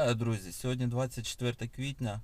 Вітаю, друзі! Сьогодні 24 квітня,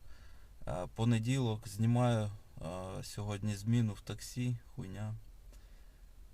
е, понеділок. Знімаю е, сьогодні зміну в таксі. Хуйня.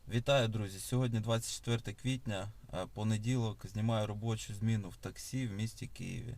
Вітаю, друзі! Сьогодні 24 квітня, е, понеділок. Знімаю робочу зміну в таксі в місті Києві.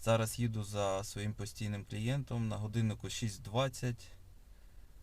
Зараз їду за своїм постійним клієнтом на годиннику 6.20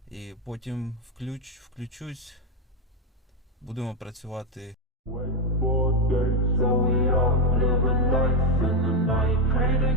і потім включ, включусь. Будемо працювати Wait for days, so we all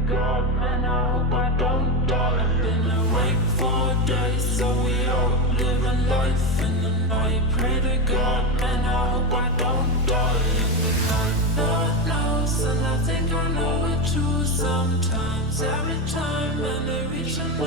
God, man, I hope I don't die. Been awake for days, so we all live a life in the night. Pray to God, man, I hope I don't die in the night. Lord knows, and I think I know it too. Sometimes, every time, and they reach out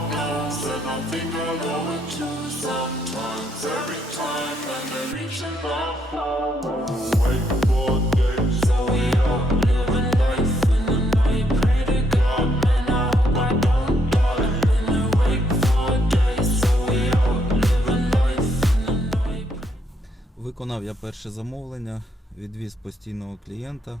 Виконав я перше замовлення, відвіз постійного клієнта.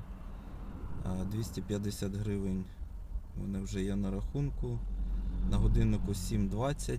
250 гривень. Вони вже є на рахунку. На годиннику 7.20.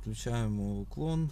Включаємо уклон.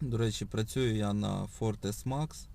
До речі, працюю я на Ford S-Max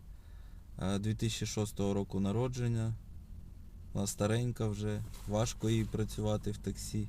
е, 2006 року народження. Вона старенька вже, важко їй працювати в таксі.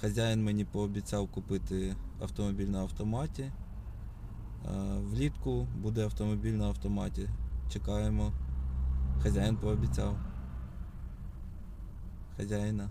Хазяїн мені пообіцяв купити автомобіль на автоматі. Е, Влітку буде автомобіль на автоматі. Чекаємо. Хазяїн пообіцяв. Хазяїна.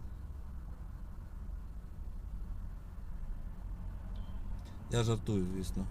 Я жартую, звісно.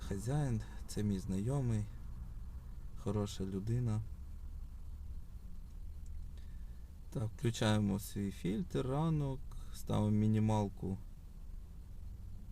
Хазяїн, це мій знайомий, хороша людина. Так, включаємо свій фільтр, ранок, ставимо мінімалку.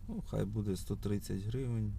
Ну, хай буде 130 гривень.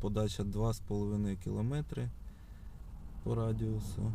Подача 2,5 кілометри по радіусу.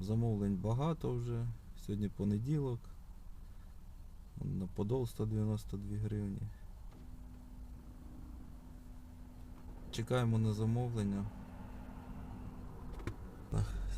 Замовлень багато вже. Сьогодні понеділок. На подол 192 гривні. Чекаємо на замовлення.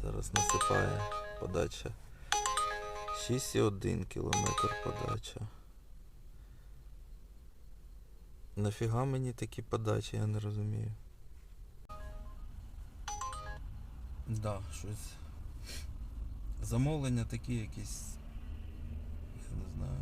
Зараз насипає подача. 6,1 кілометр подача. Нафіга мені такі подачі, я не розумію. Да, щось. Замовлення такі якісь. Я не знаю.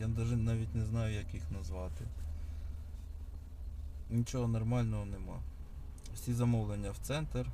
Я навіть навіть не знаю, як їх назвати. Нічого нормального нема. Всі замовлення в центр.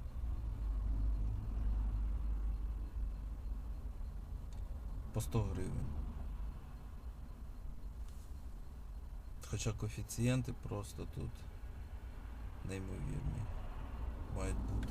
По 100 гривень. Хоча коефіцієнти просто тут неймовірні. Мають бути.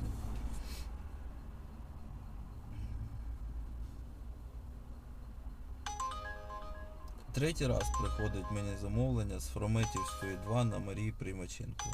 Третій раз приходить мені замовлення з Фрометівської 2 на Марії Примаченко.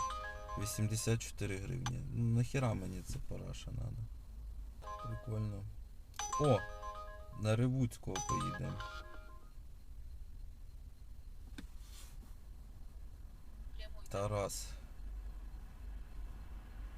84 гривні. Нахіра мені це параша надо. Прикольно. О! На Ревуцького поїдемо. Тарас.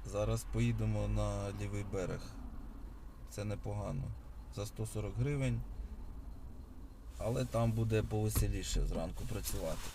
Зараз поїдемо на лівий берег. Це непогано. За 140 гривень. Але там буде повеселіше зранку працювати.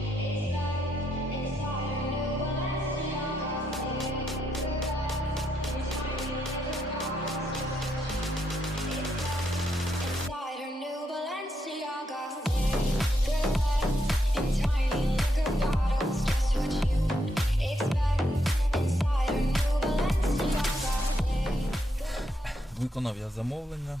Виконав я замовлення.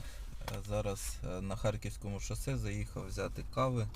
Е, Зараз е, на Харківському шосе заїхав взяти кави,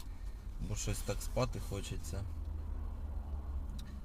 бо щось так спати хочеться.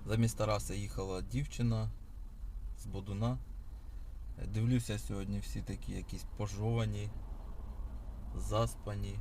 Замість Тараса їхала дівчина з Бодуна. Е, Дивлюся сьогодні всі такі якісь пожовані, заспані.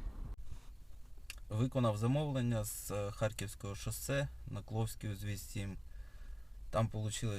Виконав замовлення з Харківського шосе на Кловський узвіз 7. Там вийшло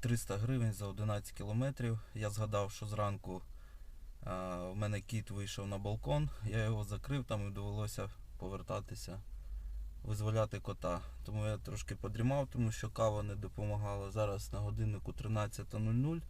300 гривень за 11 кілометрів. Я згадав, що зранку е, в мене кіт вийшов на балкон, я його закрив там і довелося повертатися, визволяти кота. Тому я трошки подрімав, тому що кава не допомагала. Зараз на годиннику 13.00.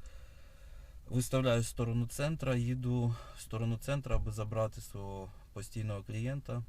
Виставляюсь в сторону центра, їду в сторону центра, аби забрати свого постійного клієнта,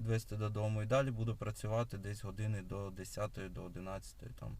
відвезти додому. І далі буду працювати десь години до 10 до 11 там.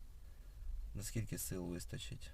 Наскільки сил вистачить.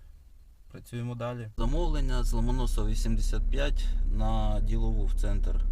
Працюємо далі. Замовлення з Ломоносова 85 на ділову в центр.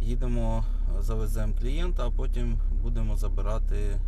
Їдемо, завеземо клієнта, а потім будемо забирати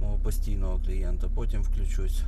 мого постійного клієнта. Потім включусь.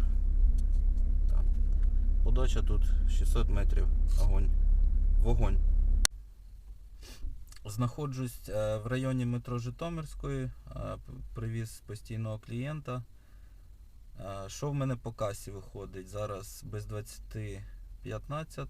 Так. Подача тут 600 метрів. Огонь. Вогонь. Знаходжусь е, в районі метро Житомирської. е, Привіз постійного клієнта. Е, Що в мене по касі виходить? Зараз без 20 15.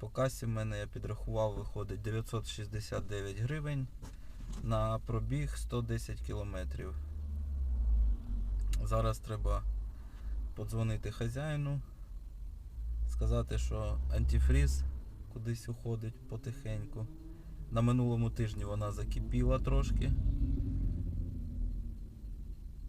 По касі в мене я підрахував, виходить 969 гривень на пробіг 110 кілометрів. Зараз треба подзвонити хазяїну, сказати, що антифріз кудись уходить потихеньку. На минулому тижні вона закипіла трошки.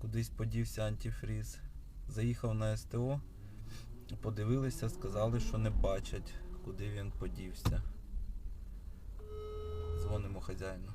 Кудись подівся антифріз. Заїхав на СТО, подивилися, сказали, що не бачать, куди він подівся. Дзвонимо хазяїну.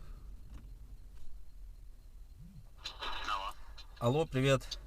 Алло. Привет.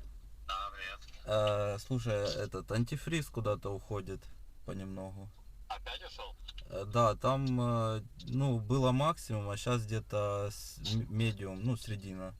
Да, привет. Э, слушай, этот антифриз куда-то уходит понемногу. Э, Да, там, э, ну, было максимум, а сейчас где-то медиум, ну, средина.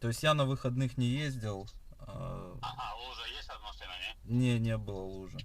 То есть я на выходных не ездил. а, Ага, лужа есть от машины, не? Не, не было лужи.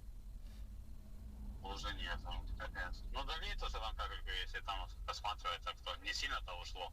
Лужи нет, ну, капец. Ну, долито же там, как бы, если там посматривать, так то не сильно-то ушло.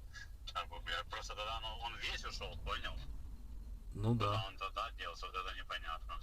Как бы, просто тогда, ну, он весь ушел, понял? Ну да. он тогда делся, вот это непонятно.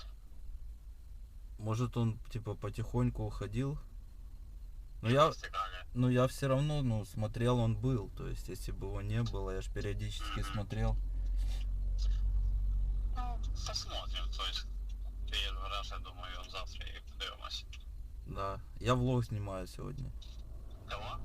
Может он, типа, потихоньку уходил. Но я, Стекали. но я все равно, ну, смотрел, он был. То есть, если бы его не было, я же периодически Мгм. смотрел. Ну, посмотрим, то есть, первый раз, я думаю, он завтра и подъемась. Да. Я влог снимаю сегодня. Кого?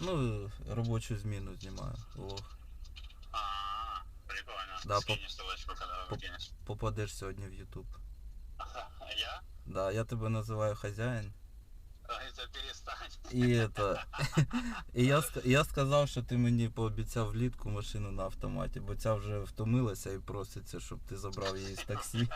Ну, робочую зміну знімаю. Влог. А, прикольно. Да, по- Скинешь ссылочку, когда по- выкинешь. Попадеш сьогодні в YouTube. Я? Да, я тебе називаю хазяїн. А, Это перестань. І это. І я, ска- я сказав, що ти мені пообіцяв влітку машину на автоматі, бо ця вже втомилася і проситься, щоб ти забрав її з таксі.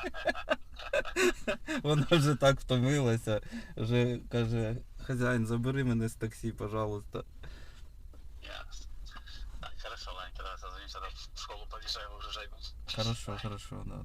Вона вже так втомилася. Вже каже, хазяїн, забери мене з таксі, пожалуйста. Ясно. Так, хорошо, ладно, тогда созвонимся, тогда в школу подъезжаю, уже зайду. Хорошо, хорошо, да.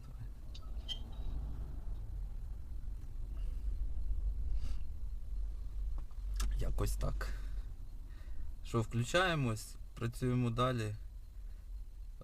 Якось так. Що, включаємось, працюємо далі.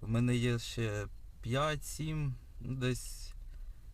В мене є ще 5-7, ну, десь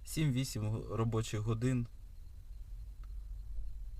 7-8 робочих годин.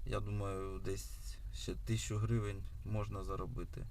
Я думаю, десь ще 1000 гривень можна заробити.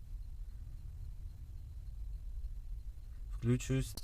Включусь.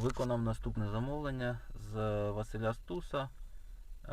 Виконав наступне замовлення з Василя Стуса е,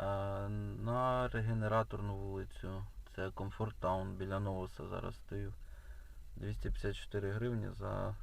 на регенераторну вулицю. Це Комфорт Таун біля Новоса зараз стою. 254 гривні за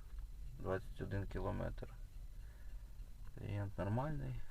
21 кілометр. Клієнт нормальний.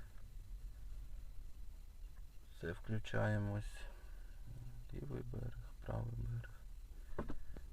Все, включаємось. Лівий берег, правий берег.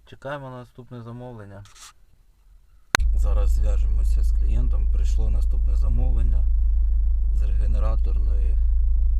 Чекаємо на наступне замовлення. Зараз зв'яжемося з клієнтом. Прийшло наступне замовлення з регенераторної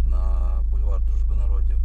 на бульвар Дружби народів.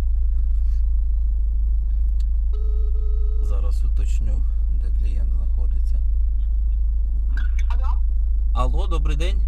Зараз уточню, де клієнт знаходиться. Алло, Алло, добрий день.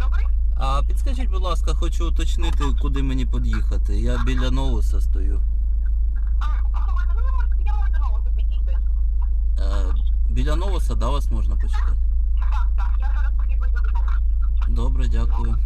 добрий? А підскажіть, будь ласка, хочу уточнити, куди мені під'їхати. Я біля Новуса стою. Е, біля Новуса, да, вас можна почекати? Так, так, я зараз поїду до нового. Добре, дякую.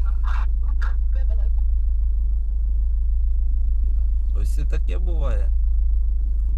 Ось і таке буває.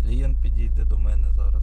Клієнт підійде до мене зараз.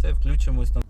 Це включимось на.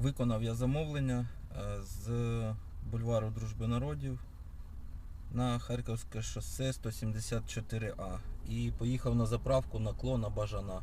Виконав я замовлення е, з бульвару Дружби народів на Харківське шосе 174А і поїхав на заправку на клона Бажана.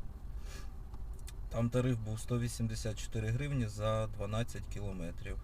Там тариф був 184 гривні за 12 кілометрів.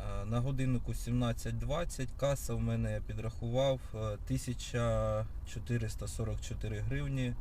Е, На годиннику 17.20 каса в мене я підрахував е, 1444 гривні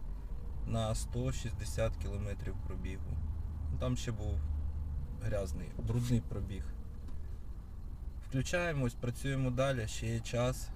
на 160 кілометрів пробігу. Там ще був грязний, брудний пробіг. Включаємось, працюємо далі, ще є час.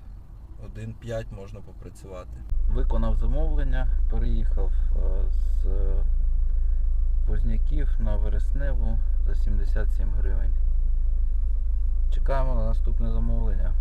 1.5 можна попрацювати. Виконав замовлення, переїхав е, з Позняків на Вересневу за 77 гривень. Чекаємо на наступне замовлення.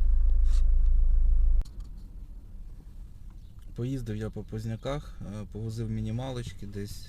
Поїздив я по Позняках, е, повозив мінімалочки десь.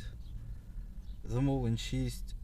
Замовлень 6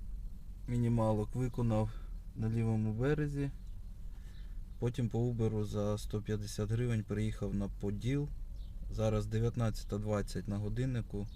мінімалок виконав на лівому березі. Потім по Uber за 150 гривень переїхав на Поділ. Зараз 19.20 на годиннику.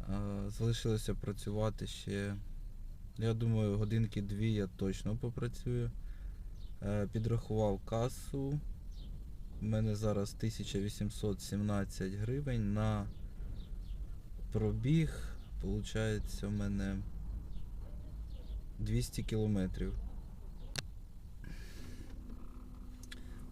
Е, Залишилося працювати ще. Я думаю, годинки дві я точно попрацюю. Е, Підрахував касу. У мене зараз 1817 гривень на пробіг. Получається у мене 200 кілометрів.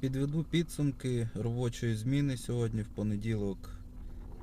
Підведу підсумки робочої зміни сьогодні в понеділок.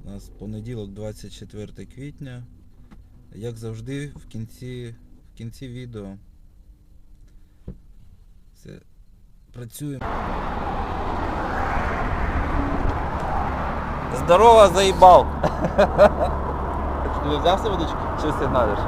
У нас понеділок 24 квітня. Як завжди, в кінці, в кінці відео. Все. Працюємо. Здорово, заїбав! Не взяв себе водички? Що ти надиш?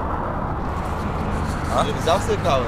А? Не взяв себе кави?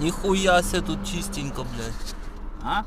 Ніхуя ся тут чистенько, блядь. А?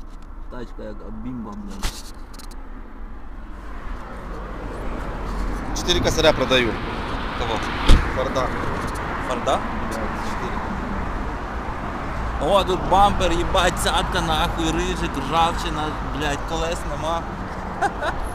Тачка як бімба, блядь. Чотири косаря продаю. Кого? Форда. Форда? О, тут бампер, їбать, цятка нахуй, рижик, ржавчина, блядь, колес нема.